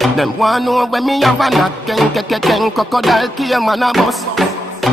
Them want know when me have a knock, ken ken ken ken crocodile came and a bus.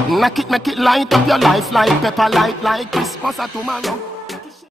Knock it, make it light up your life like pepper light like Christmas or tomorrow.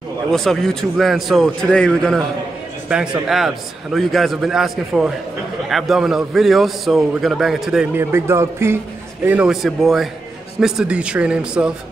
Hey, what's up YouTube land? So today we're gonna bang some abs. I know you guys have been asking for abdominal videos, so we're gonna bang it today. Me and Big Dog P. And you know it's your boy, Mr. D training himself.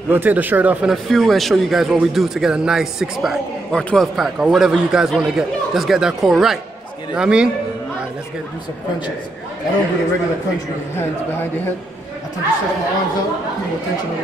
We're gonna take the shirt off in a few and show you guys what we do to get a nice six pack or 12 pack or whatever you guys wanna get. Just get that core right. You know what I mean? Alright, let's get do some crunches. I don't do the regular crunch with your hands behind your head. I tend to stretch my arms out, keep more tension on the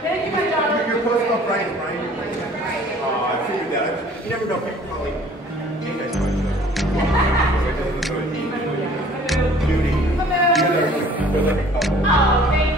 Thank You're posting up right, Brian. Uh, I figured that. You never know. People probably. You guys might Oh, thank you.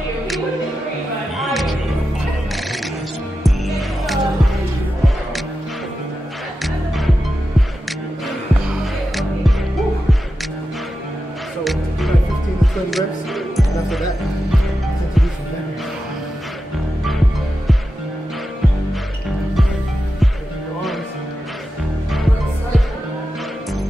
Like 15 to 20 reps, and after that,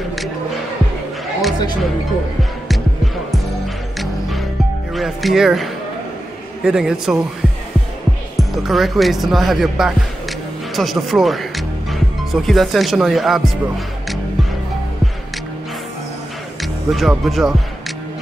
All section of your core. Here we have Pierre hitting it, so the correct way is to not have your back touch the floor. So keep that tension on your abs, bro. Good job, good job.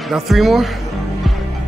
Now three more.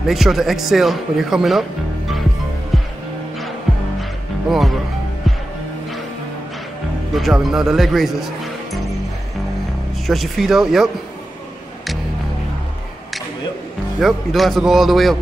Make sure to exhale when you're coming up. Come on, bro. Good job. Now the leg raises. Stretch your feet out. Yep. Yep. You don't have to go all the way up.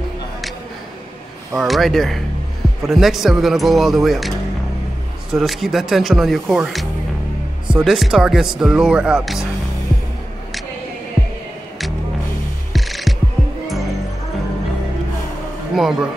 All right, right there. For the next set, we're gonna go all the way up. So just keep that tension on your core. So this targets the lower abs. Come on, bro.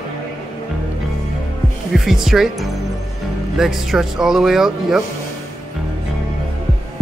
Keep your feet straight. Legs stretched all the way out. Yep.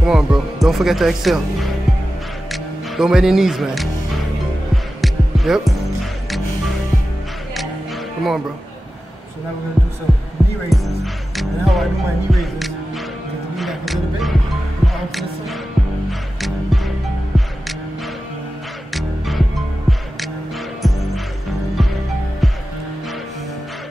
Come on, bro. Don't forget to exhale. Don't bend your knees, man. Yep. Come on, bro. So now we're gonna do some knee raises. And how I do my knee raises, is to lean back a little bit, put my arm to the side.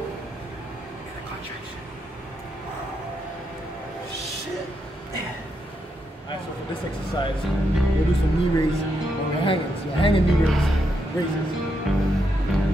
You wanna hold it? Get a contraction. Shit. Alright, so for this exercise, we'll do some knee raises on your hanging. So your hanging knee raises. raises.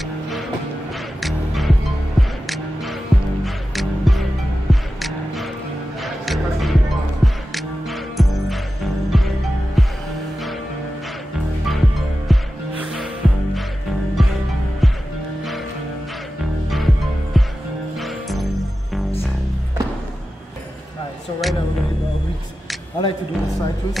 Obliques. I like to do the side twist.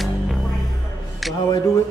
So how I do it?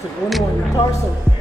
So you only want your torso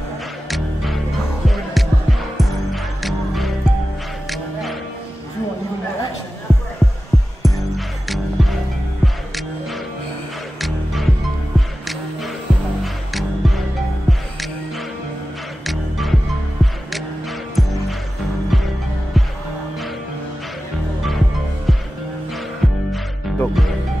up.